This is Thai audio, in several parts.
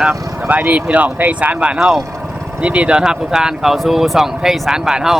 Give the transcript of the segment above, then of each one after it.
ครับสบายดีพี่น้องไทยสารบ้านเฮายินดีต้อนรับทุกท่านเข้าสู่ช่องไทยสารบ้านเฮา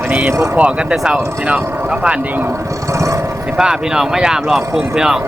วันนี้พบพอกันแต่เช้าพี่น้องก็ผ่านดิงสิพาพี่น้องมายามรอบกรุงพี่น้อง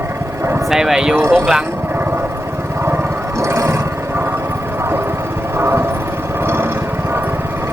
ใส่ไว้อยู่หกหลัง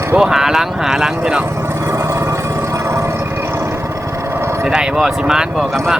โอ้หาลังหาลังพี่น้องสิได้บ่สิมานบ่กันว่า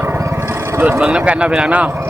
หลุดเบิ่งน้ำกันเนาะพี่น้องเนาะ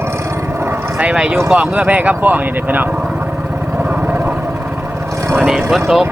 ใส่ไว้อยู่กองเพื่อแพ้กับฟ้องนี่เด็ดพี่น้องวันนี้ฝนตก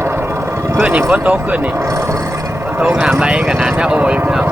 ขึ้นนี่ฝนตกขึ้นนี่ฝนตกงามไรกันนะจะโอยพี่น้อง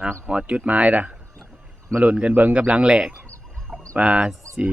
อาหอดจุดไม้ละมาหลุนกันเบิ้งกับหลังแหลกว่าสี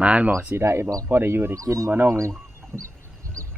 มานบอกสีได้บอกพ่อได้อยู่ได้กินบ่น้องนี่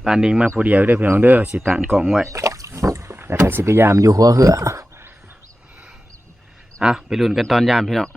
ปานดิงมาผู้เดียวเด้อพี่น้องเด้อสิตั้งกล่องไว้แล้วก็สิพยายามอยู่หัวเหืออะไปลุ้นกันตอนยามพี่น้อง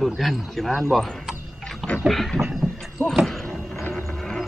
ลุ้นกันสิมาอันบ่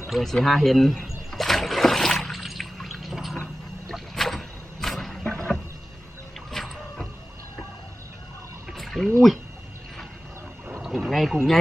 เพื่อสิห้าเห็นอุ้ยกุ้งไงกุ้งไง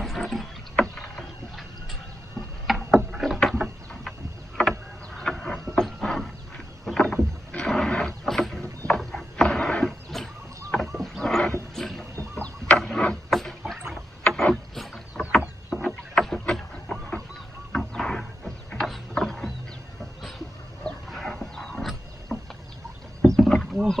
โอ้ห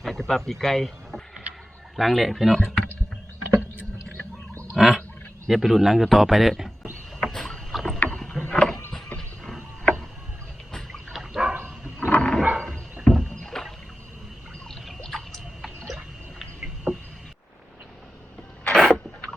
ไก่ตะปาปีไก่ล้างแหละพี่น้องอะเดี๋ยวไปหลุดล้างกันต่อไปเลย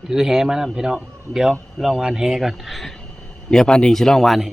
ถือแหมานำพี่น้องเดี๋ยวลองวานแหก่อน เดี๋ยวพันดิงสิลองวานแห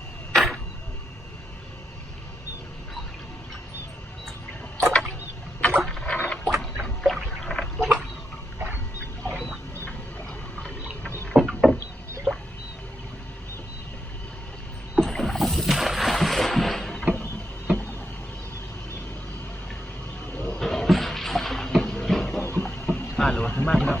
มากครับ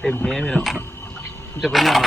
เต็มแม่ไม่หรอกจะเป็นยังไง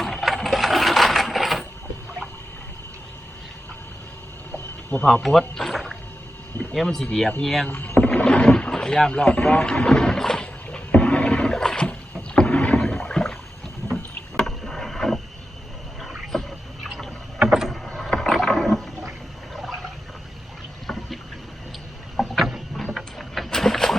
บัวเผาปวดเนี่ยมันสีเดียบเพียงพยายามรอบ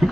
มา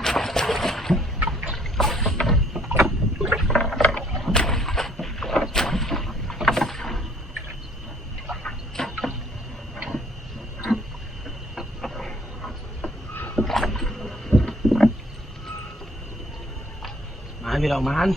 พี่เรามาน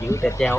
หิวแต่แจ้ว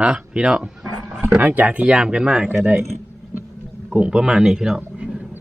ฮะพี่น้องหลังจากที่ยามกันมากก็ได้กุ้งประมาณนี้พี่น้อง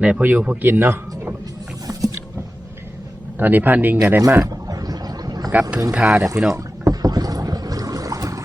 ได้พออยู่พอกินเนาะตอนนี้พันดิงก็ได้มากกลับถึงทาแต่พี่น้อง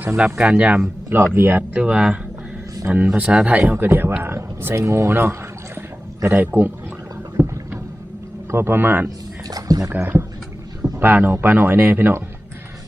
สำหรับการยามหลอดเวียดหรือว่าอันภาษาไทยเขาก็เรียกว่าไซโง่เนาะก็ได้กุ้งพอประมาณแล้วก็ปลาหนอกปลาหน่อยแน่พี่น้อง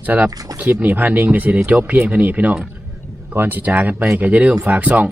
สำหรับคลิปนี้พันดิงก็สิได้จบเพียงเท่านี้พี่น้อง ก่อนสิจากกันไปก็อย่าลืมฝากซ่อง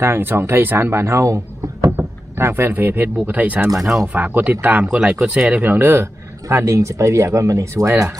ทางช่องไทยสารบ้านเฮาทางแฟนเฟซเฟซบุ๊กไทยสารบ้านเฮาฝากกดติดตามกดไลค์กดแชร์ด้วยพี่น้องเด้อพานดิงจะไปเบียกก่อนมันนี่สวยล่ะ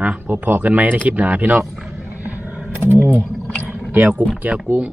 อะพบพอกันไหมในคลิปหนาพี่น้องโอ้แก้วกุ้งแก้วกุ้ง